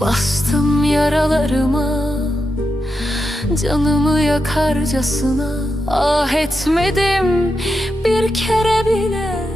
bastım yaralarıma. Canımı yakarcasına ah etmedim. Bir kere bile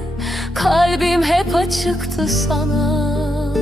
Kalbim hep açıktı sana.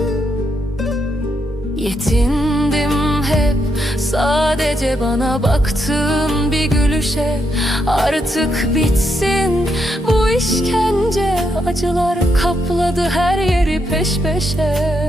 Yetindim hep sadece bana baktığın bir gülüşe. Artık bitsin bu işkence. Acılar kapladı her yeri peş peşe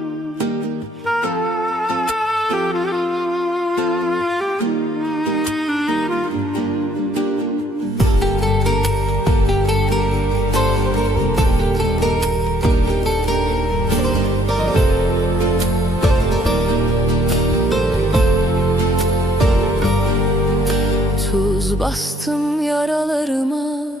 Bastım yaralarıma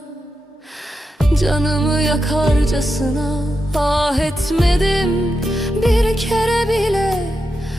Canımı yakarcasına. Ah etmedim bir kere bile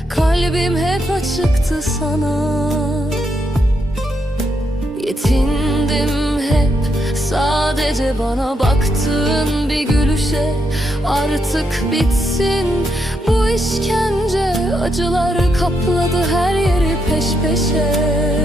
Kalbim hep açıktı sana. Yetindim hep sadece bana baktığın bir gülüşe. Artık bitsin bu işkence Acılar kapladı her yeri peş peşe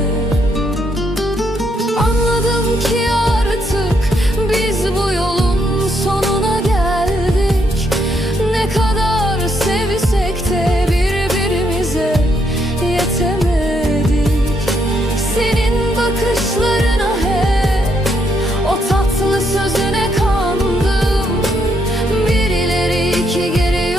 Oh.